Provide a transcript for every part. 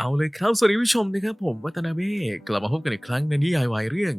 เอาเลยครับ สวัสดีผู้ชมนะครับ ผมวัตนาเบ้กลับมาพบกันอีกครั้งในนิยายวายเรื่อง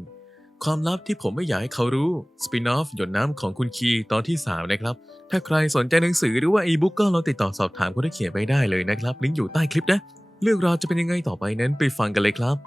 ความลับที่ผมไม่อยากให้เขารู้สปินออฟหยดน้ำของคุณคีตอนที่ 3 นะครับ ถ้าใครสนใจหนังสือหรือว่าอีบุ๊กก็ลองติดต่อสอบถามคนที่เขียนไปได้เลยนะครับ ลิงก์อยู่ใต้คลิปนะ เรื่องราวจะเป็นยังไงต่อไปนั้นไปฟังกันเลยครับ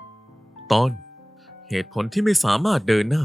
ตอน เหตุผลที่ไม่สามารถเดินหน้า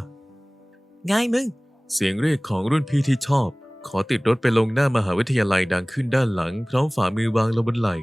ง่ายมึง เสียงเรียกของรุ่นพี่ที่ชอบ ขอติดรถไปลงหน้ามหาวิทยาลัยดังขึ้นด้านหลังพร้อมฝ่ามือวางลงบนไหล่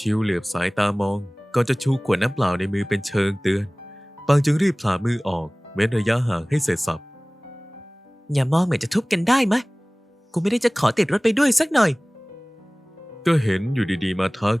ทิวเหลือบสายตามองก่อนจะชูขวดน้ำเปล่าในมือเป็นเชิงเตือน ปังจึงรีบผลามือออก เว้นระยะห่างให้เสร็จสับ อย่ามองเหมือนจะทุบกันได้ไหมกูไม่ได้จะขอติดรถไปด้วยสักหน่อย ก็เห็นอยู่ดีๆมาทัก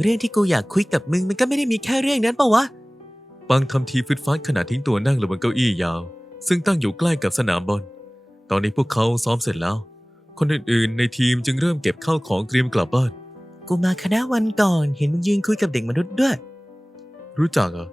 เรื่องที่กูอยากคุยกับมึงมันก็ไม่ได้มีแค่เรื่องนั้นปะวะ ปังทำทีฟึดฟัดขณะทิ้งตัวนั่งลงบนเก้าอี้ยาว ซึ่งตั้งอยู่ใกล้กับสนามบอล ตอนนี้พวกเขาซ้อมเสร็จแล้ว คนอื่นๆ ในทีมจึงเริ่มเก็บข้าวของเตรียมกลับบ้าน กูมาคณะวันก่อนเห็นมึงยืนคุยกับเด็กมนุษย์ด้วย รู้จักเหรอ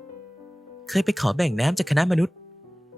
เคยไปขอแบ่งน้ำจากคณะมนุษย์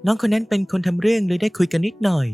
น้องคนนั้นเป็นคนทำเรื่องเลยได้คุยกันนิดหน่อย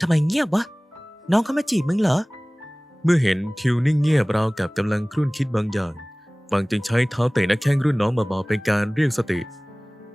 ทำไมเงียบวะ น้องเขามาจีบมึงเหรอ เมื่อเห็นทิวนิ่งเงียบราวกับกำลังครุ่นคิดบางอย่างปังจึงใช้เท้าเตะนักแข้งรุ่นน้องมาเบาๆเป็นการเรียกสติ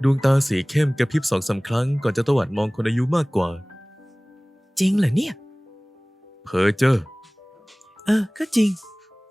ดวงตาสีเข้มกระพริบสองสามครั้งก่อนจะตวัดมองคนอายุมากกว่า จริงเหรอเนี่ย เพอเจอเออ ก็จริง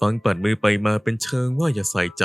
ปังปัดมือไปมาเป็นเชิงว่าอย่าใส่ใจ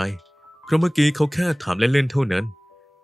เพราะเมื่อกี้เขาแค่ถามเล่นๆเท่านั้น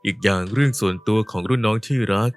อีกอย่างเรื่องส่วนตัวของรุ่นน้องที่รัก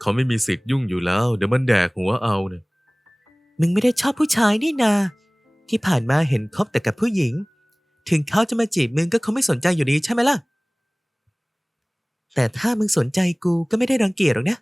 เขาไม่มีสิทธิ์ยุ่งอยู่แล้ว เดี๋ยวมันแดกหัวเอาเนะมึงไม่ได้ชอบผู้ชายนี่นา ที่ผ่านมาเห็นคบแต่กับผู้หญิง ถึงเขาจะมาจีบมึงก็คงไม่สนใจอยู่ดีใช่ไหมล่ะ แต่ถ้ามึงสนใจกูก็ไม่ได้รังเกียจหรอกนะ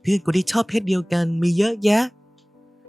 เพื่อนกูที่ชอบเพศเดียวกันมีเยอะแยะ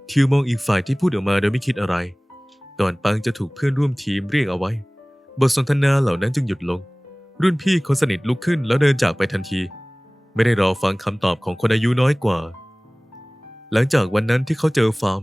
ทิวมองอีกฝ่ายที่พูดออกมาโดยไม่คิดอะไรก่อนปังจะถูกเพื่อนร่วมทีมเรียกเอาไว้ บทสนทนาเหล่านั้นจึงหยุดลง รุ่นพี่คนสนิทลุกขึ้นแล้วเดินจากไปทันที ไม่ได้รอฟังคำตอบของคนอายุน้อยกว่า หลังจากวันนั้นที่เขาเจอฟาร์ม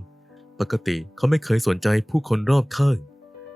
ปกติเขาไม่เคยสนใจผู้คนรอบข้าง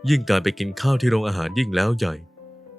ยิ่งการไปกินข้าวที่โรงอาหารยิ่งแล้วใหญ่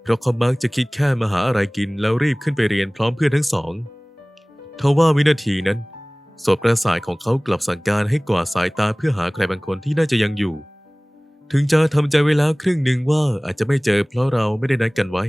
เพราะเขามักจะคิดแค่มาหาอะไรกินแล้วรีบขึ้นไปเรียนพร้อมเพื่อนทั้งสองทว่าวินาทีนั้น สบประสายของเขากลับสั่งการให้กวาดสายตาเพื่อหาใครบางคนที่น่าจะยังอยู่ ถึงจะทำใจไว้แล้วครึ่งหนึ่งว่าอาจจะไม่เจอเพราะเราไม่ได้นัดกันไว้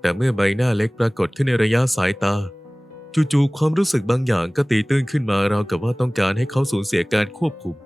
แต่เมื่อใบหน้าเล็กปรากฏขึ้นในระยะสายตา จู่ๆความรู้สึกบางอย่างก็ตีตื้นขึ้นมาราวกับว่าต้องการให้เขาสูญเสียการควบคุม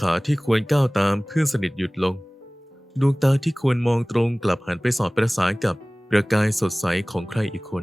ขาที่ควรก้าวตามเพื่อนสนิทหยุดลง ดวงตาที่ควรมองตรงกลับหันไปสอดประสานกับประกายสดใสของใครอีกคน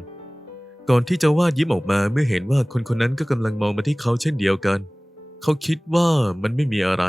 ก่อนที่จะวาดยิ้มออกมาเมื่อเห็นว่าคนคนนั้นก็กำลังมองมาที่เขาเช่นเดียวกัน เขาคิดว่ามันไม่มีอะไร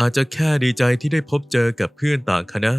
อาจจะแค่ดีใจที่ได้พบเจอกับเพื่อนต่างคณะ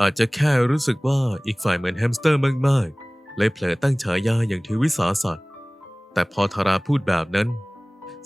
อาจจะแค่รู้สึกว่าอีกฝ่ายเหมือนแฮมสเตอร์มากๆเลยเผลอตั้งฉายาอย่างถือวิสาสะแต่พอทาราพูดแบบนั้น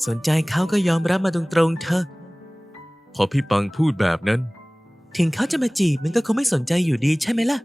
สนใจเขาก็ยอมรับมาตรงๆเถอะพอพี่ปังพูดแบบนั้น ถึงเขาจะมาจีบมึงก็คงไม่สนใจอยู่ดีใช่ไหมล่ะ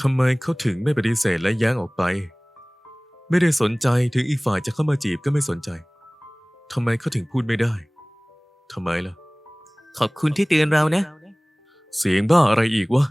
ทำไมเขาถึงไม่ปฏิเสธและแย้งออกไป ไม่ได้สนใจถึงอีกฝ่ายจะเข้ามาจีบก็ไม่สนใจทำไมเขาถึงพูดไม่ได้ทำไมล่ะ ขอบคุณที่เตือนเรานะ เสียงบ้าอะไรอีกวะ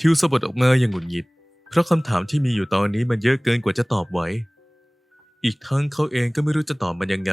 ทิวสะบัดออกมาอย่างหงุดหงิด เพราะคำถามที่มีอยู่ตอนนี้มันเยอะเกินกว่าจะตอบไหว อีกทั้งเขาเองก็ไม่รู้จะตอบมันยังไง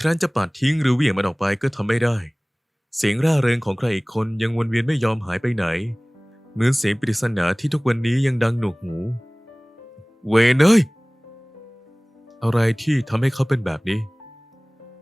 ครั้นจะปัดทิ้งหรือเหวี่ยงมันออกไปก็ทำไม่ได้ เสียงร่าเริงของใครอีกคนยังวนเวียนไม่ยอมหายไปไหน เหมือนเสียงปริศนาที่ทุกวันนี้ยังดังหนวกหู เวนเอ้ย อะไรที่ทำให้เขาเป็นแบบนี้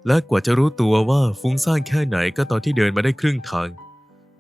และกว่าจะรู้ตัวว่าฟุ้งซ่านแค่ไหนก็ตอนที่เดินมาได้ครึ่งทาง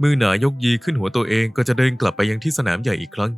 มือหนายกยีขึ้นหัวตัวเองก็จะเดินกลับไปยังที่สนามใหญ่อีกครั้ง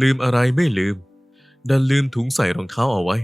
ลืมอะไรไม่ลืม ดันลืมถุงใส่รองเท้าเอาไว้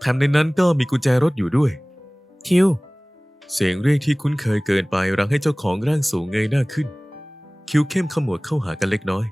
แถมในนั้นก็มีกุญแจรถอยู่ด้วย ทิว เสียงเรียกที่คุ้นเคยเกินไปรังให้เจ้าของร่างสูงเงยหน้าขึ้น คิ้วเข้มขมวดเข้าหากันเล็กน้อย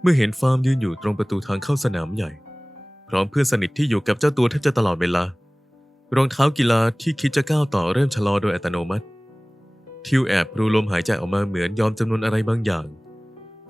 เมื่อเห็นฟาร์มยืนอยู่ตรงประตูทางเข้าสนามใหญ่ พร้อมเพื่อนสนิทที่อยู่กับเจ้าตัวแทบจะตลอดเวลารองเท้ากีฬาที่คิดจะก้าวต่อเริ่มชะลอโดยอัตโนมัติ ทิวแอบรูลมหายใจออกมาเหมือนยอมจำนวนอะไรบางอย่าง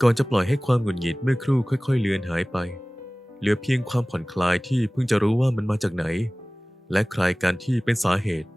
ก่อนจะปล่อยให้ความหงุดหงิดเมื่อครู่ค่อย ๆ เลือนหายไป เหลือเพียงความผ่อนคลายที่เพิ่งจะรู้ว่ามันมาจากไหน และใครกันที่เป็นสาเหตุ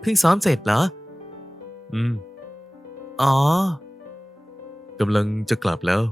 เพิ่งซ้อมเสร็จเหรอ อืม อ๋อกำลังจะกลับแล้ว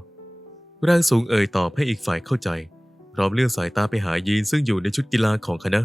ร่างสูงเอ่ยตอบให้อีกฝ่ายเข้าใจพ ร้อมเลื่อนสายตาไปหายีนซึ่งอยู่ในชุดกีฬาของคณะ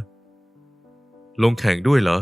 ลงแข่งด้วยเหรอ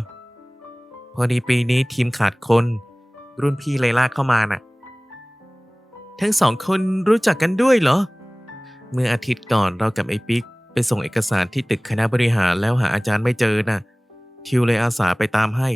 พอดีปีนี้ทีมขาดคน รุ่นพี่เลยลากเข้ามาน่ะ ทั้งสองคนรู้จักกันด้วยเหรอ เมื่ออาทิตย์ก่อนเรากับไอ้ปิ๊กไปส่งเอกสารที่ตึกคณะบริหารแล้วหาอาจารย์ไม่เจอน่ะ ทิวเลยอาสาไปตามให้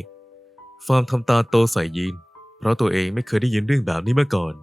ฟาร์มทำตาโตใส่ยีน เพราะตัวเองไม่เคยได้ยินเรื่องแบบนี้มาก่อน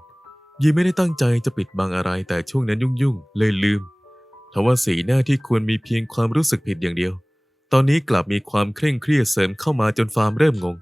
ยีนไม่ได้ตั้งใจจะปิดบังอะไรแต่ช่วงนั้นยุ่งๆ เลยลืม ทว่าสีหน้าที่ควรมีเพียงความรู้สึกผิดอย่างเดียว ตอนนี้กลับมีความเคร่งเครียดเสริมเข้ามาจนฟาร์มเริ่มงง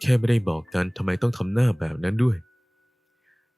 แค่ไม่ได้บอกกันทำไมต้องทำหน้าแบบนั้นด้วย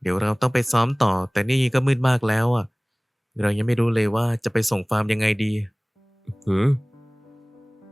เดี๋ยวเราต้องไปซ้อมต่อ แต่นี่ก็มืดมากแล้วอะ เรายังไม่รู้เลยว่าจะไปส่งฟาร์มยังไงดีหือ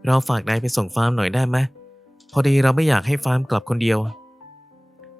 เราฝากนายไปส่งฟาร์มหน่อยได้ไหมพอดีเราไม่อยากให้ฟาร์มกลับคนเดียว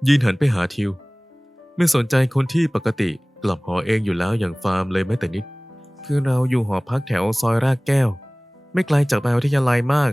ยีนหันไปหาทิว ไม่สนใจคนที่ปกติกลับหอเองอยู่แล้วอย่างฟาร์มเลยแม้แต่นิด คือเราอยู่หอพักแถวซอยรากแก้ว ไม่ไกลจากมหาวิทยาลัยมาก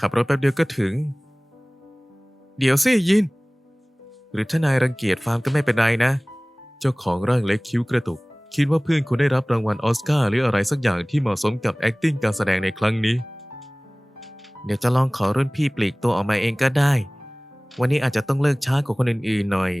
ขับรถแป๊บเดียวก็ถึง เดี๋ยวสิยิน หรือถ้านายรังเกียจฟาร์มก็ไม่เป็นไรนะ เจ้าของร่างเล็กคิ้วกระตุก คิดว่าเพื่อนคุณได้รับรางวัลออสการ์หรืออะไรสักอย่างที่เหมาะสมกับ acting การแสดงในครั้งนี้ เดี๋ยวจะลองขอรุ่นพี่ปลีกตัวออกมาเองก็ได้ วันนี้อาจจะต้องเลิกช้ากว่าคนอื่นๆหน่อย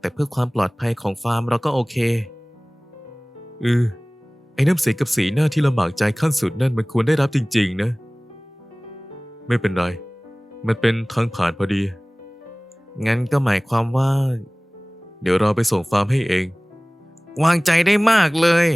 แต่เพื่อความปลอดภัยของฟาร์มเราก็โอเคเออ ไอ้น้ำเสียงกับสีหน้าที่ลำบากใจขั้นสุดนั่นมันควรได้รับจริง ๆ นะ ไม่เป็นไร มันเป็นทางผ่านพอดี งั้นก็หมายความว่า เดี๋ยวเราไปส่งฟาร์มให้เอง วางใจได้มากเลย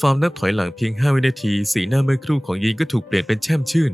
ฟาร์มนับถอยหลังเพียง5วินาที สีหน้าเมื่อครู่ของยีนก็ถูกเปลี่ยนเป็นแช่มชื่น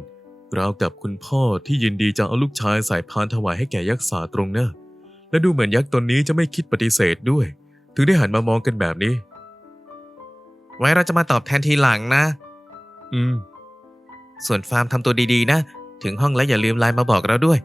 ราวกับคุณพ่อที่ยินดีจะเอาลูกชายใส่พานถวายให้แก่ยักษ์สาตรงหน้าและดูเหมือนยักษ์ตนนี้จะไม่คิดปฏิเสธด้วย ถึงได้หันมามองกันแบบนี้ ไว้เราจะมาตอบแทนทีหลังนะ อืม ส่วนฟาร์มทำตัวดีๆ นะ ถึงห้องแล้วอย่าลืมไลน์มาบอกเราด้วย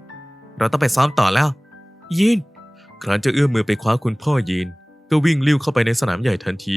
เราต้องไปซ้อมต่อแล้ว ยีน ครั้นจะเอื้อมมือไปคว้าคุณพ่อยีน ก็วิ่งลิ้วเข้าไปในสนามใหญ่ทันที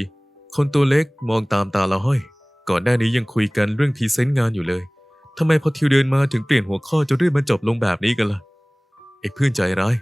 คนตัวเล็กมองตามตาละห้อย ก่อนหน้านี้ยังคุยกันเรื่องพรีเซนต์งานอยู่เลยทำไมพอทิวเดินมาถึงเปลี่ยนหัวข้อจนเรื่องมันจบลงแบบนี้กันล่ะไอ้เพื่อนใจร้าย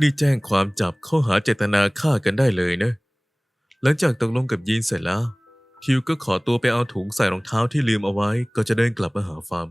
นี่แจ้งความจับข้อหาเจตนาฆ่ากันได้เลยนะ หลังจากตกลงกับยีนเสร็จแล้ว ทิวก็ขอตัวไปเอาถุงใส่รองเท้าที่ลืมเอาไว้ ก็จะเดินกลับมาหาฟาร์ม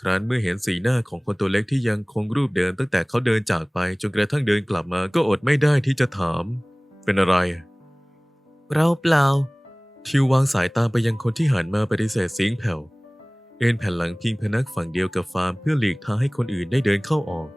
ครั้นเมื่อเห็นสีหน้าของคนตัวเล็กที่ยังคงรูปเดิมตั้งแต่เขาเดินจากไปจนกระทั่งเดินกลับมาก็อดไม่ได้ที่จะถาม เป็นอะไร เราเปล่า ทิววางสายตามไปยังคนที่หันมาปฏิเสธเสียงแผ่ว เอ็นแผ่นหลังพิงพนักฝั่งเดียวกับฟาร์มเพื่อหลีกทางให้คนอื่นได้เดินเข้าออก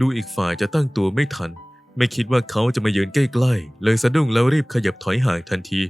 ดูอีกฝ่ายจะตั้งตัวไม่ทัน ไม่คิดว่าเขาจะมายืนใกล้ๆเลยสะดุ้งแล้วรีบขยับถอยห่างทันที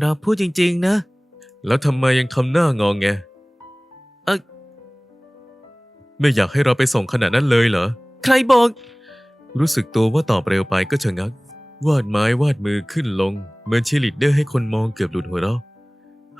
เราพูดจริง ๆ นะ แล้วทำไมยังทำหน้างองแงเอ่อไม่อยากให้เราไปส่งขนาดนั้นเลยเหรอ ใครบอก รู้สึกตัวว่าตอบเร็วไปก็ชะงัก วาดไม้วาดมือขึ้นลง เหมือนเชียร์ลีดเดอร์ให้คนมองเกือบหลุดหัวเราะ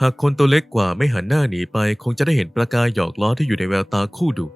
หากคนตัวเล็กกว่าไม่หันหน้าหนีไป คงจะได้เห็นประกายหยอกล้อที่อยู่ในแววตาคู่ดุ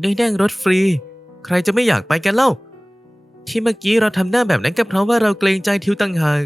ได้นั่งรถฟรี ใครจะไม่อยากไปกันเล่า ที่เมื่อกี้เราทำหน้าแบบนั้นก็เพราะว่าเราเกรงใจทิวตังหาก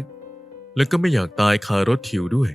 และก็ไม่อยากตายคารถทิวด้วย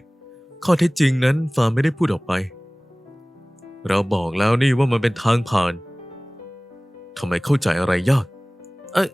ข้อเท็จจริงนั้นฟาร์มไม่ได้พูดออกไป เราบอกแล้วนี่ว่ามันเป็นทางผ่านทำไมเข้าใจอะไรยาก เอ้ย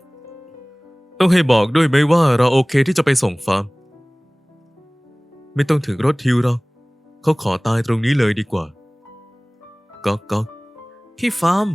ต้องให้บอกด้วยไหมว่าเราโอเคที่จะไปส่งฟาร์ม ไม่ต้องถึงรถทิวหรอกเขาขอตายตรงนี้เลยดีกว่าก๊อกก๊อกพี่ฟาร์ม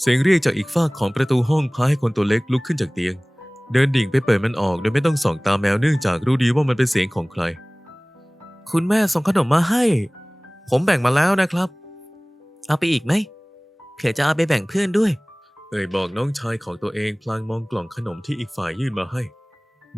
เสียงเรียกจากอีกฝากของประตูห้องพาให้คนตัวเล็กลุกขึ้นจากเตียง เดินดิ่งไปเปิดมันออกโดยไม่ต้องส่องตาแมวเนื่องจากรู้ดีว่ามันเป็นเสียงของใคร คุณแม่ส่งขนมมาให้ ผมแบ่งมาแล้วนะครับ เอาไปอีกไหมเผื่อจะเอาไปแบ่งเพื่อนด้วย เอ่ยบอกน้องชายของตัวเองพลางมองกล่องขนมที่อีกฝ่ายยื่นมาให้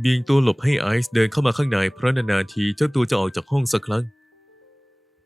เบียงตัวหลบให้ไอซ์เดินเข้ามาข้างในเพราะนานๆทีเจ้าตัวจะออกจากห้องสักครั้ง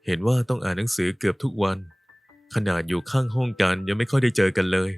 เห็นว่าต้องอ่านหนังสือเกือบทุกวัน ขนาดอยู่ข้างห้องกันยังไม่ค่อยได้เจอกันเลย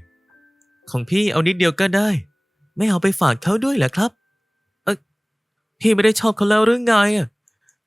ของพี่เอานิดเดียวก็ได้ ไม่เอาไปฝากเขาด้วยเหรอครับ เออพี่ไม่ได้ชอบเขาแล้วหรือไงอะ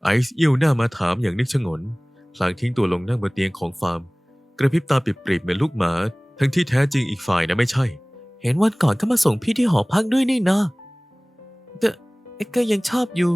ไอซ์เอี้ยวหน้ามาถามอย่างนึกชงน พลางทิ้งตัวลงนั่งบนเตียงของฟาร์ม กระพริบตาปิบๆเหมือนลูกหมา ทั้งที่แท้จริงอีกฝ่ายนะไม่ใช่ เห็นวันก่อนก็มาส่งพี่ที่หอพักด้วยนี่นะก็ก็ยังชอบอยู่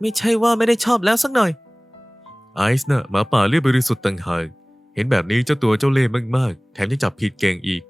ไม่ใช่ว่าไม่ได้ชอบแล้วสักหน่อย ไอซ์น่ะหมาป่าเลือดบริสุทธิ์ต่างหากเห็นแบบนี้เจ้าตัวเจ้าเล่ห์มากๆ แถมยังจับผิดเก่งอีก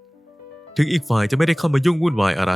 ถึงอีกฝ่ายจะไม่ได้เข้ามายุ่งวุ่นวายอะไร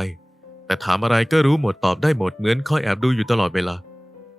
แต่ถามอะไรก็รู้หมดตอบได้หมดเหมือนคอยแอบดูอยู่ตลอดเวลา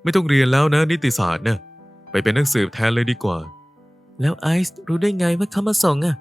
ไม่ต้องเรียนแล้วนะนิติศาสตร์นะไปเป็นนักสืบแทนเลยดีกว่า แล้วไอซ์รู้ได้ไงว่าเขามาส่งอะ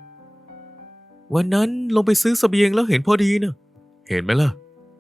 วันนั้นลงไปซื้อเสบียงแล้วเห็นพอดีนะเห็นไหมล่ะ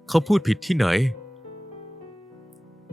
เขาพูดผิดที่ไหน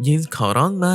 ยินขอร้องมา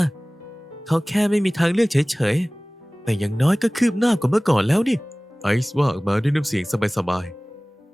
เขาแค่ไม่มีทางเลือกเฉยๆแต่อย่างน้อยก็คืบหน้ากว่าเมื่อก่อนแล้วนี่ไอซ์ว่าออกมาด้วยน้ำเสียงสบายๆ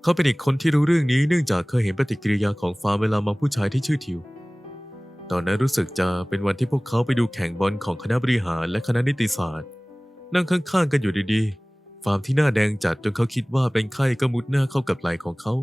เขาเป็นอีกคนที่รู้เรื่องนี้เนื่องจากเคยเห็นปฏิกิริยาของฟาร์มเวลามองผู้ชายที่ชื่อทิว ตอนนั้นรู้สึกจะเป็นวันที่พวกเขาไปดูแข่งบอลของคณะบริหารและคณะนิติศาสตร์ นั่งข้างๆกันอยู่ดีๆฟาร์มที่หน้าแดงจัดจนเขาคิดว่าเป็นไข้ก็มุดหน้าเข้ากับไหล่ของเขา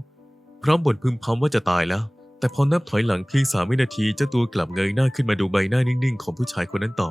พร้อมบ่นพึมพำว่าจะตายแล้ว แต่พอนับถอยหลังเพียงสามวินาทีเจ้าตัวกลับเงยหน้าขึ้นมาดูใบหน้านิ่งๆ ของผู้ชายคนนั้นต่อ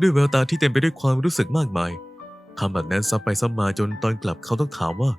ด้วยแววตาที่เต็มไปด้วยความรู้สึกมากมายทำแบบนั้นซ้ำไปซ้ำมาจนตอนกลับเขาต้องถามว่า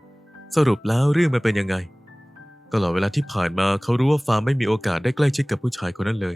สรุปแล้วเรื่องมันเป็นยังไง ตลอดเวลาที่ผ่านมาเขารู้ว่าฟาร์มไม่มีโอกาสได้ใกล้ชิดกับผู้ชายคนนั้นเลย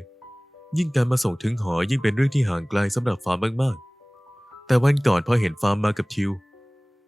ยิ่งการมาส่งถึงหอยิ่งเป็นเรื่องที่ห่างไกลสำหรับฟาร์มมากๆ แต่วันก่อนพอเห็นฟาร์มมากับทิว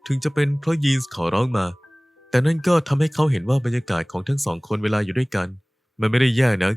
ถึงจะเป็นเพราะยีนส์ขอร้องมา แต่นั่นก็ทำให้เขาเห็นว่าบรรยากาศของทั้งสองคนเวลาอยู่ด้วยกัน มันไม่ได้แย่นะ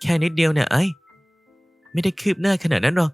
แค่นิดเดียวเนี่ยไอ้ไม่ได้คืบหน้าขนาดนั้นหรอก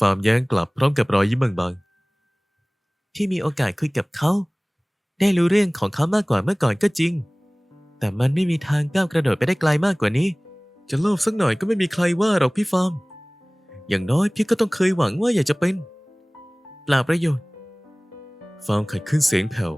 ฟาร์มแย้งกลับพร้อมกับรอยยิ้มบางที่มีโอกาสคุยกับเขา ได้รู้เรื่องของเขามากกว่าเมื่อก่อนก็จริง แต่มันไม่มีทางก้าวกระโดดไปได้ไกลมากกว่านี้ จะโลภสักหน่อยก็ไม่มีใครว่าหรอกพี่ฟาร์ม อย่างน้อยพี่ก็ต้องเคยหวังว่าอยากจะเป็นเปล่าประโยชน์ ฟาร์มขัดขึ้นเสียงแผ่ว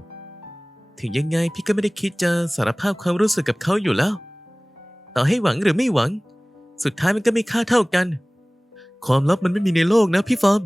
ถึงยังไงพี่ก็ไม่ได้คิดจะสารภาพความรู้สึกกับเขาอยู่แล้ว ต่อให้หวังหรือไม่หวัง สุดท้ายมันก็ม่ค่าเท่ากัน ความลับมันไม่มีในโลกนะพี่ฟาร์ม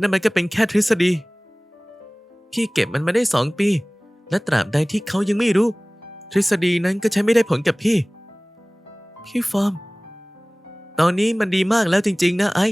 นั่นมันก็เป็นแค่ทฤษฎี พี่เก็บมันมาได้สองปี และตราบใดที่เขายังไม่รู้ ทฤษฎีนั้นก็ใช้ไม่ได้ผลกับพี่ พี่ฟาร์ม ตอนนี้มันดีมากแล้วจริง ๆ นะไอ้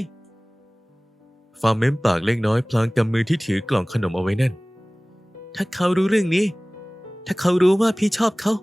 ฟาร์มเม้มปากเล็กน้อยพลางกำมือที่ถือกล่องขนมเอาไว้แน่น ถ้าเขารู้เรื่องนี้ ถ้าเขารู้ว่าพี่ชอบเขา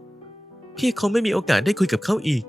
พี่คงไม่มีโอกาสได้คุยกับเขาอีก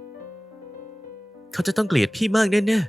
เขาจะต้องเกลียดพี่มากแน่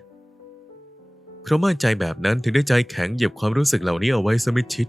ๆเพราะมั่นใจแบบนั้นถึงได้ใจแข็งเหยียบความรู้สึกเหล่านี้เอาไว้สมิดชิด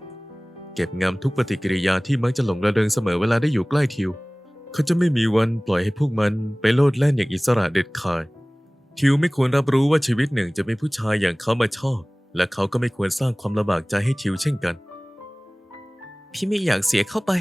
เก็บงำทุกปฏิกิริยาที่มักจะหลงระเริงเสมอเวลาได้อยู่ใกล้ทิว เขาจะไม่มีวันปล่อยให้พวกมันไปโลดแล่นอย่างอิสระเด็ดขาด ทิวไม่ควรรับรู้ว่าชีวิตหนึ่งจะมีผู้ชายอย่างเขามาชอบ และเขาก็ไม่ควรสร้างความลำบากใจให้ทิวเช่นกัน พี่ไม่อยากเสียเข้าไป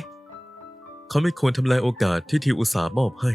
เขาไม่ควรทำลายโอกาสที่ทิวอุตส่าห์มอบให้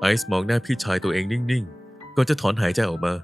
ไอซ์มองหน้าพี่ชายตัวเองนิ่งๆก่อนจะถอนหายใจออกมา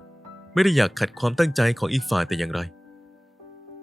ไม่ได้อยากขัดความตั้งใจของอีกฝ่ายแต่อย่างไร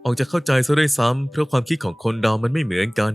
ออกจะเข้าใจซะด้วยซ้ำเพราะความคิดของคนเรามันไม่เหมือนกัน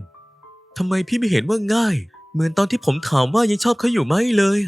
ทำไมพี่ไม่เห็นว่าง่าย เหมือนตอนที่ผมถามว่ายังชอบเขาอยู่ไหมเลย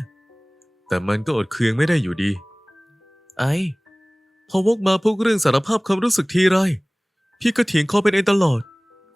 แต่มันก็อดเคืองไม่ได้อยู่ดี ไอ้พอวกมาพวกเรื่องสารภาพความรู้สึกทีไร พี่ก็เถียงคอเป็นเองตลอด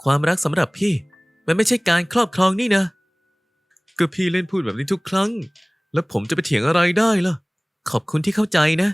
ความรักสำหรับพี่ มันไม่ใช่การครอบครองนี่นะ ก็พี่เล่นพูดแบบนี้ทุกครั้ง แล้วผมจะไปเถียงอะไรได้ล่ะ ขอบคุณที่เข้าใจนะ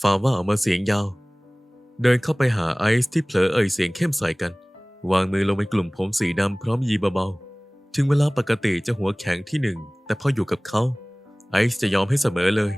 ฟาว่าออกมาเสียงยาว เดินเข้าไปหาไอซ์ที่เผลอเอ่ยเสียงเข้มใส่กัน วางมือลงบนกลุ่มผมสีดำพร้อมยีเบาๆ ถึงเวลาปกติจะหัวแข็งที่หนึ่ง แต่พออยู่กับเขา ไอซ์จะยอมให้เสมอเลย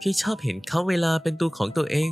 พี่ชอบเห็นเขาเวลาเป็นตัวของตัวเอง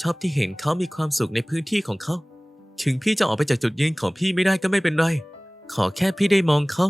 ชอบที่เห็นเขามีความสุขในพื้นที่ของเขา ถึงพี่จะออกไปจากจุดยืนของพี่ไม่ได้ก็ไม่เป็นไร ขอแค่พี่ได้มองเขา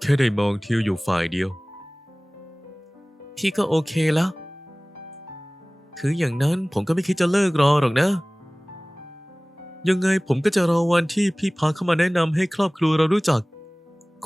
แค่ได้มองทิวอยู่ฝ่ายเดียว พี่ก็โอเคแล้ว ถืออย่างนั้นผมก็ไม่คิดจะเลิกรอหรอกนะ ยังไงผมก็จะรอวันที่พี่พาเข้ามาแนะนำให้ครอบครัวเรารู้จัก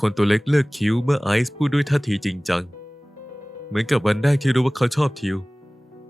คนตัวเล็กเลิกคิ้วเมื่อไอซ์พูดด้วยท่าทีจริงจัง เหมือนกับวันแรกที่รู้ว่าเขาชอบทิว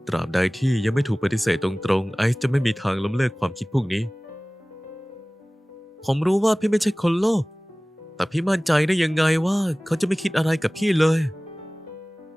ตราบใดที่ยังไม่ถูกปฏิเสธตรงๆ ไอซ์จะไม่มีทางล้มเลิกความคิดพวกนี้ ผมรู้ว่าพี่ไม่ใช่คนโลภ แต่พี่มั่นใจได้ยังไงว่าเขาจะไม่คิดอะไรกับพี่เลย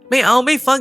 ไม่เอาไม่ฟัง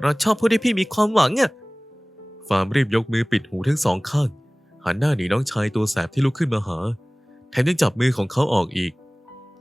เราชอบพูดให้พี่มีความหวังอะฟาร์มรีบยกมือปิดหูทั้งสองข้าง หันหน้าหนีน้องชายตัวแสบที่ลุกขึ้นมาหา แถมยังจับมือของเขาออกอีก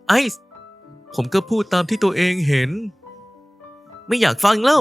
ไอซ์ผมก็พูดตามที่ตัวเองเห็น ไม่อยากฟังแล้ว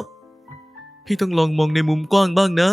พี่ต้องลองมองในมุมกว้างบ้างนะ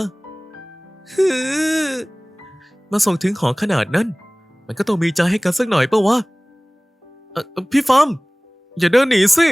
ฮือมาส่งถึงหอขนาดนั้น มันก็ต้องมีใจให้กันสักหน่อยปะวะพี่ฟาร์มอย่าเดินหนีสิ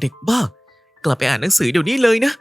เด็กบ้า กลับไปอ่านหนังสือเดี๋ยวนี้เลยนะ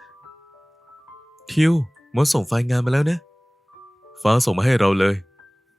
ทิวมดส่งไฟล์งานมาแล้วนะ ฟ้าส่งมาให้เราเลย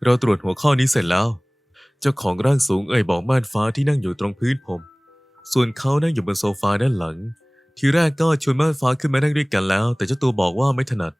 เราตรวจหัวข้อนี้เสร็จแล้ว เจ้าของร่างสูงเอ่ยบอกม่านฟ้าที่นั่งอยู่ตรงพื้นผม ส่วนเขานั่งอยู่บนโซฟาด้านหลัง ทีแรกก็ชวนม่านฟ้าขึ้นมานั่งด้วยกันแล้ว แต่เจ้าตัวบอกว่าไม่ถนัด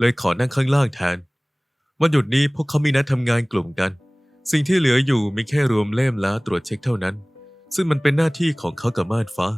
เลยขอนั่งข้างล่างแทน วันหยุดนี้พวกเขามีนัดทำงานกลุ่มกัน สิ่งที่เหลืออยู่มีแค่รวมเล่มและตรวจเช็คเท่านั้น ซึ่งมันเป็นหน้าที่ของเขากับม่านฟ้า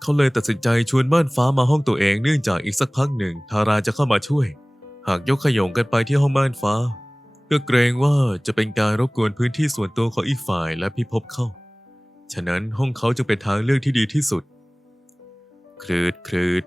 เขาเลยตัดสินใจชวนม่านฟ้ามาห้องตัวเองเนื่องจากอีกสักพักหนึ่งทาราจะเข้ามาช่วย หากยกขยงกันไปที่ห้องม่านฟ้าก็เกรงว่าจะเป็นการรบกวนพื้นที่ส่วนตัวของอีกฝ่ายและพิภพเข้า ฉะนั้นห้องเขาจึงเป็นทางเลือกที่ดีที่สุดคลืดคลืด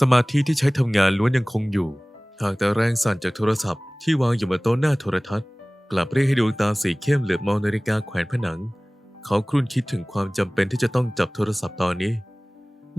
สมาธิที่ใช้ทำงานล้วนยังคงอยู่ หากแต่แรงสั่นจากโทรศัพท์ที่วางอยู่บนโต๊ะหน้าโทรทัศน์ กลับเรียกให้ดวงตาสีเข้มเหลือบมองนาฬิกาแขวนผนัง เขาครุ่นคิดถึงความจำเป็นที่จะต้องจับโทรศัพท์ตอนนี้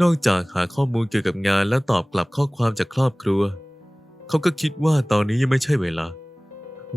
นอกจากหาข้อมูลเกี่ยวกับงานและตอบกลับข้อความจากครอบครัว เขาก็คิดว่าตอนนี้ยังไม่ใช่เวลา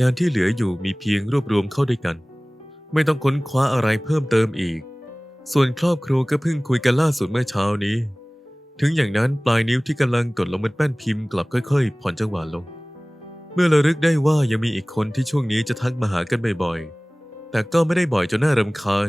งานที่เหลืออยู่มีเพียงรวบรวมเข้าด้วยกัน ไม่ต้องค้นคว้าอะไรเพิ่มเติมอีก ส่วนครอบครัวก็เพิ่งคุยกันล่าสุดเมื่อเช้านี้ ถึงอย่างนั้นปลายนิ้วที่กำลังกดลงบนแป้นพิมพ์กลับค่อยๆ ผ่อนจังหวะลง เมื่อระลึกได้ว่ายังมีอีกคนที่ช่วงนี้จะทักมาหากันบ่อยๆ แต่ก็ไม่ได้บ่อยจนน่ารำคาญ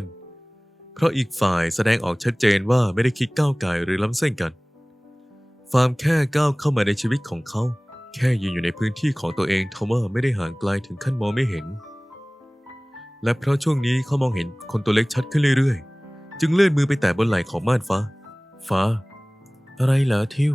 เพราะอีกฝ่ายแสดงออกชัดเจนว่าไม่ได้คิดก้าวไก่หรือล้ำเส้นกัน ฟาร์มแค่ก้าวเข้ามาในชีวิตของเขา แค่ยืนอยู่ในพื้นที่ของตัวเองทว่าไม่ได้ห่างไกลถึงขั้นมองไม่เห็น และเพราะช่วงนี้เขามองเห็นคนตัวเล็กชัดขึ้นเรื่อยๆ จึงเลื่อนมือไปแตะบนไหล่ของม่านฟ้า ฟ้า อะไรเหรอทิว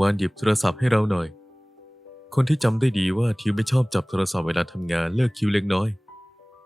วานหยิบโทรศัพท์ให้เราหน่อย คนที่จำได้ดีว่าทิวไม่ชอบจับโทรศัพท์เวลาทำงานเลิกคิวเล็กน้อย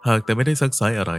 หากแต่ไม่ได้ซักไซอะไร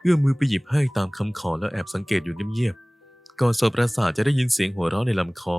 เอื้อมมือไปหยิบให้ตามคำขอแล้วแอบสังเกตอยู่เงียบๆก่อนสบประสาทจะได้ยินเสียงหัวเราะในลำคอ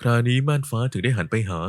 คราวนี้ม่านฟ้าถึงได้หันไปหา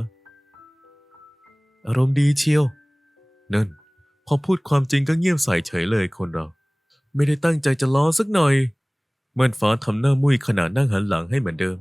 อารมณ์ดีเชียว นั่น พอพูดความจริงก็เงียบใส่เฉยเลยคนเรา ไม่ได้ตั้งใจจะล้อสักหน่อยม่านฟ้าทำหน้ามุ้ยขนาดนั่งหันหลังให้เหมือนเดิม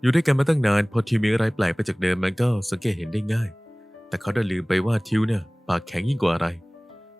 อยู่ด้วยกันมาตั้งนาน พอทิวมีอะไรแปลกไปจากเดิมมันก็สังเกตเห็นได้ง่าย แต่เขาได้ลืมไปว่าทิวเนี่ยปากแข็งยิ่งกว่าอะไร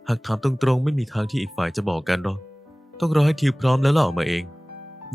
หากถามตรงๆ ไม่มีทางที่อีกฝ่ายจะบอกกันหรอก ต้องรอให้ทิวพร้อมแล้วเล่าออกมาเอง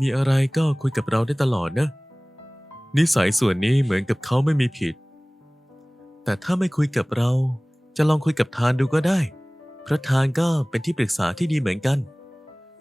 มีอะไรก็คุยกับเราได้ตลอดนะ นิสัยส่วนนี้เหมือนกับเขาไม่มีผิด แต่ถ้าไม่คุยกับเรา จะลองคุยกับทานดูก็ได้ เพราะทานก็เป็นที่ปรึกษาที่ดีเหมือนกัน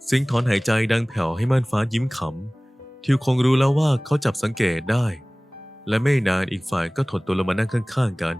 สิงถอนหายใจดังแผ่วให้ม่านฟ้ายิ้มขำ ทิวคงรู้แล้วว่าเขาจับสังเกตได้ และไม่นานอีกฝ่ายก็ถดตัวลงมานั่งข้างๆกัน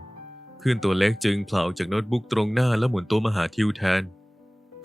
พื่อนตัวเล็กจึงเผลาจากโน้ตบุ๊กตรงหน้าแล้วหมุนตัวมาหาทิวแทน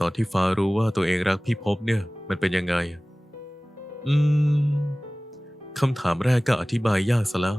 ตอนที่ฟ้ารู้ว่าตัวเองรักพี่พบเนี่ยมันเป็นยังไง อืมคำถามแรกก็อธิบายยากซะแล้ว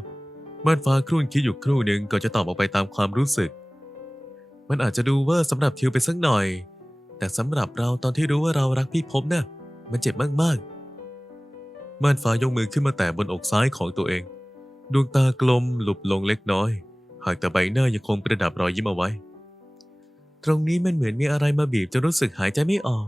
ม่านฟ้าครุ่นคิดอยู่ครู่หนึ่งก่อนจะตอบออกไปตามความรู้สึก มันอาจจะดูเวอร์สำหรับทิวไปสักหน่อย แต่สำหรับเราตอนที่รู้ว่าเรารักพี่พบน่ะมันเจ็บมากๆม่านฟ้ายกมือขึ้นมาแตะบนอกซ้ายของตัวเอง ดวงตากลมหลุบลงเล็กน้อย หากแต่ใบหน้ายังคงประดับรอยยิ้มเอาไว้ ตรงนี้มันเหมือนมีอะไรมาบีบจนรู้สึกหายใจไม่ออก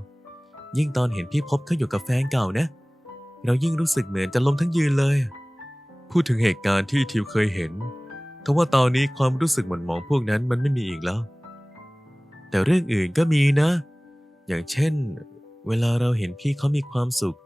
ยิ่งตอนเห็นพี่พบเขาอยู่กับแฟนเก่านะ เรายิ่งรู้สึกเหมือนจะล้มทั้งยืนเลย พูดถึงเหตุการณ์ที่ทิวเคยเห็นทว่าตอนนี้ความรู้สึกหม่นหมองพวกนั้นมันไม่มีอีกแล้ว แต่เรื่องอื่นก็มีนะ อย่างเช่น เวลาเราเห็นพี่เขามีความสุข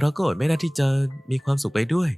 เราก็อดไม่ได้ที่จะมีความสุขไปด้วย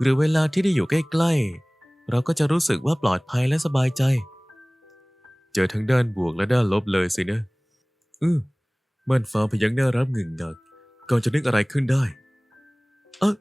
หรือเวลาที่ได้อยู่ใกล้ๆ เราก็จะรู้สึกว่าปลอดภัยและสบายใจ เจอทั้งด้านบวกและด้านลบเลยสินะ อือม่านฟ้าพยักหน้ารับหงึงหนักก่อนจะนึกอะไรขึ้นได้ เออ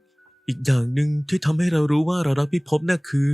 อีกอย่างหนึ่งที่ทำให้เรารู้ว่าเรารักพี่พบน่ะคือ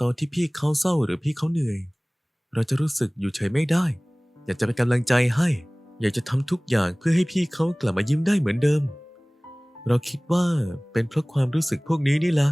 ตอนที่พี่เขาเศร้าหรือพี่เขาเหนื่อย เราจะรู้สึกอยู่เฉยไม่ได้ อยากจะเป็นกำลังใจให้ อยากจะทำทุกอย่างเพื่อให้พี่เขากลับมายิ้มได้เหมือนเดิม เราคิดว่าเป็นเพราะความรู้สึกพวกนี้นี่แหละ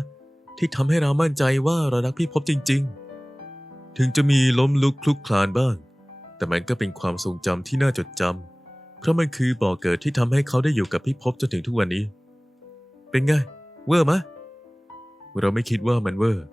ที่ทำให้เรามั่นใจว่าเรารักพี่พบจริง ๆ ถึงจะมีล้มลุกคลุกคลานบ้าง แต่มันก็เป็นความทรงจำที่น่าจดจำเพราะมันคือบ่อเกิดที่ทำให้เขาได้อยู่กับพี่พบจนถึงทุกวันนี้ เป็นไง เวอร์มะ เราไม่คิดว่ามันเวอร์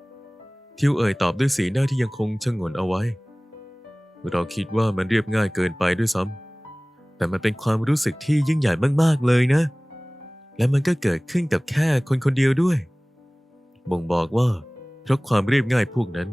ทิวเอ่ยตอบด้วยสีหน้าที่ยังคงชงนเอาไว้ เราคิดว่ามันเรียบง่ายเกินไปด้วยซ้ำแต่มันเป็นความรู้สึกที่ยิ่งใหญ่มากๆเลยนะ และมันก็เกิดขึ้นกับแค่คนคนเดียวด้วย บ่งบอกว่าเพราะความเรียบง่ายพวกนั้น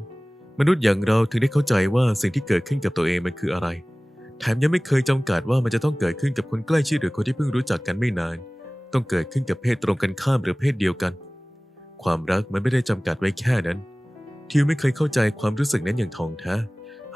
มนุษย์อย่างเราถึงได้เข้าใจว่าสิ่งที่เกิดขึ้นกับตัวเองมันคืออะไร แถมยังไม่เคยจำกัดว่ามันจะต้องเกิดขึ้นกับคนใกล้ชิดหรือคนที่เพิ่งรู้จักกันไม่นาน ต้องเกิดขึ้นกับเพศตรงกันข้ามหรือเพศเดียวกัน ความรักมันไม่ได้จำกัดไว้แค่นั้น ทิวไม่เคยเข้าใจความรู้สึกนั้นอย่างท่องแท้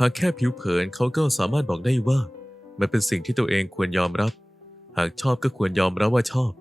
หากแค่ผิวเผินเขาก็สามารถบอกได้ว่า มันเป็นสิ่งที่ตัวเองควรยอมรับ หากชอบก็ควรยอมรับว่าชอบ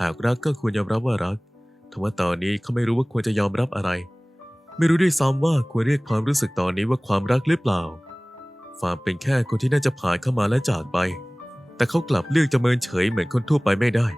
หากรักก็ควรยอมรับว่ารัก ทว่าตอนนี้เขาไม่รู้ว่าควรจะยอมรับอะไร ไม่รู้ด้วยซ้ำว่าควรเรียกความรู้สึกตอนนี้ว่าความรักหรือเปล่า ฟาร์มเป็นแค่คนที่น่าจะผ่านเข้ามาและจากไป แต่เขากลับเลือกจะเมินเฉยเหมือนคนทั่วไปไม่ได้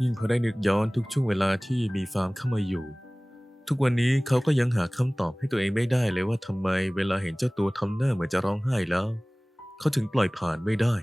ยิ่งพอได้นึกย้อนทุกช่วงเวลาที่มีฟาร์มเข้ามาอยู่ ทุกวันนี้เขาก็ยังหาคำตอบให้ตัวเองไม่ได้เลยว่าทำไมเวลาเห็นเจ้าตัวทำหน้าเหมือนจะร้องไห้แล้ว เขาถึงปล่อยผ่านไม่ได้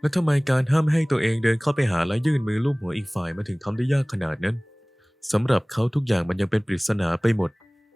และทำไมการห้ามให้ตัวเองเดินเข้าไปหาและยื่นมือลูบหัวอีกฝ่ายมันถึงทำได้ยากขนาดนั้น สำหรับเขาทุกอย่างมันยังเป็นปริศนาไปหมด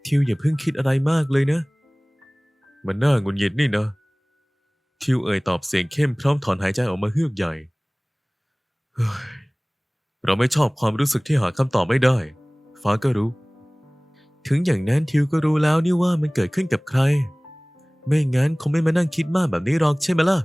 ทิวอย่าเพิ่งคิดอะไรมากเลยนะ มันน่างุนหงิดนี่นะ ทิวเอ่ยตอบเสียงเข้มพร้อมถอนหายใจออกมาเฮือกใหญ่เฮ้ยเราไม่ชอบความรู้สึกที่หาคำตอบไม่ได้ ฟ้าก็รู้ ถึงอย่างนั้นทิวก็รู้แล้วนี่ว่ามันเกิดขึ้นกับใคร ไม่งั้นคงไม่มานั่งคิดมากแบบนี้หรอกใช่ไหมล่ะ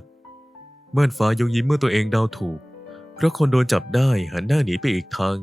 เมื่อนฟ้ายงยิ้มเมื่อตัวเองเดาถูก เพราะคนโดนจับได้หันหน้าหนีไปอีกทาง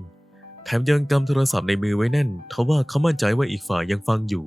แถมยังกำโทรศัพท์ในมือไว้แน่นทว่าเขามั่นใจว่าอีกฝ่ายยังฟังอยู่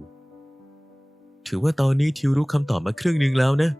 ถือว่าตอนนี้ทิวรู้คำตอบมาครึ่งหนึ่งแล้วนะ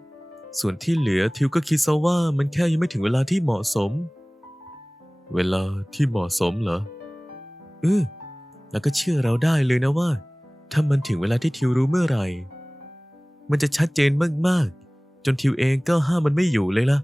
ส่วนที่เหลือทิวก็คิดซะว่ามันแค่ยังไม่ถึงเวลาที่เหมาะสม เวลาที่เหมาะสมเหรอเออแล้วก็เชื่อเราได้เลยนะว่า ถ้ามันถึงเวลาที่ทิวรู้เมื่อไหร่ มันจะชัดเจนมากๆ จนทิวเองก็ห้ามมันไม่อยู่เลยล่ะ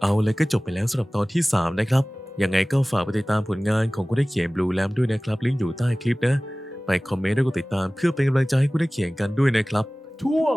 เอาเลยก็จบไปแล้วสำหรับตอนที่ 3 นะครับ ยังไงก็ฝากไปติดตามผลงานของคุณได้เขียน Blue Lamp ด้วยนะครับ ลิงก์อยู่ใต้คลิปนะ ไปคอมเมนต์และกดติดตามเพื่อเป็นกำลังใจให้คุณได้เขียนกันด้วยนะครับ ช่วง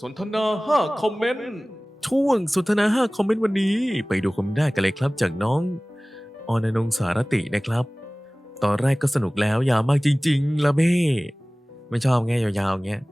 สนทนา 5 คอมเมนต์ช่วงสนทนา 5 คอมเมนต์วันนี้ ไปดูคอมเมนต์ได้กันเลยครับจากน้องออนนงสารตินะครับ ตอนแรกก็สนุกแล้วยาวมากจริง ๆละเม่ไม่ชอบแง่ยาวๆเงี้ย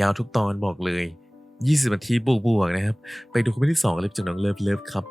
ยาวทุกตอนบอกเลย 20นาทีบวกๆนะครับ ไปดูคอมเมนต์ที่2กันเลยจากน้องเลิฟเลิฟครับ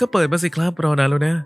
ก็เปิดมาสิครับรอนานแล้วนะ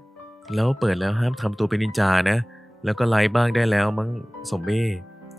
แล้วเปิดแล้วห้ามทำตัวเป็นนินจานะ แล้วก็ไลฟ์บ้างได้แล้วมั้งสมเบ้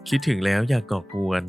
คิดถึงแล้วอยากก่อกวน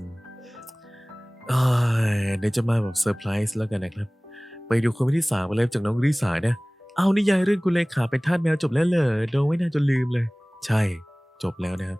เดี๋ยวจะมาแบบเซอร์ไพรส์แล้วกันนะครับ ไปดูคอมเมนที่3กันเลยจากน้องริสานะ เอานิยายเรื่องคุณเลขาเป็นทาสแมวจบแล้วเหรอโดนไว้นานจนลืมเลย ใช่ จบแล้วนะครับ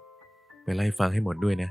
ไปไล่ฟังให้หมดด้วยนะ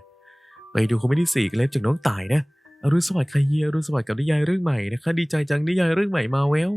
ไปดูคอมเมนที่สี่กันเลยจากน้องตายนะอรุณสวัสดิ์ค่เฮียอรุณสวัสดิ์กับนิยายเรื่องใหม่นะคะ ดีใจจังนิยายเรื่องใหม่มาแวว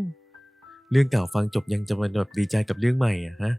เรื่องเก่าฟังจบยังจะมาแบบดีใจกับเรื่องใหม่อะฮะ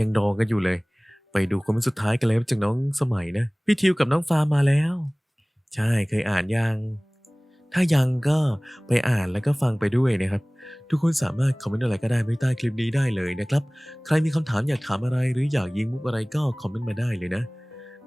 ยังดองกันอยู่เลย ไปดูคอมเมนต์สุดท้ายกันเลยจากน้องสมัยนะ พี่ทิวกับน้องฟาร์มาแล้ว ใช่เคยอ่านยัง ถ้ายังก็ไปอ่านแล้วก็ฟังไปด้วยนะครับ ทุกคนสามารถคอมเมนต์อะไรก็ได้ไม่ใต้คลิปนี้ได้เลยนะครับ ใครมีคำถามอยากถามอะไรหรืออยากยิงมุกอะไรก็คอมเมนต์มาได้เลยนะ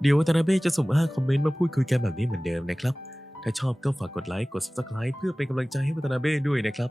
เดี๋ยววัตนาเบ้จะสุ่ม5คอมเมนต์มาพูดคุยกันแบบนี้เหมือนเดิมนะครับ ถ้าชอบก็ฝากกดไลค์กด subscribe เพื่อเป็นกำลังใจให้วัตนาเบ้ด้วยนะครับ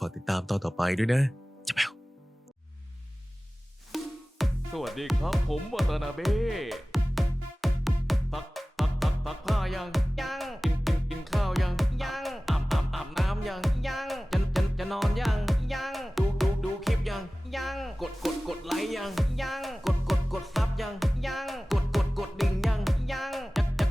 ฝากติดตามตอนต่อไปด้วยนะจะแปวสวัสดีครับผมวัตนาเบ้ตักตักตักตักผ้ายัง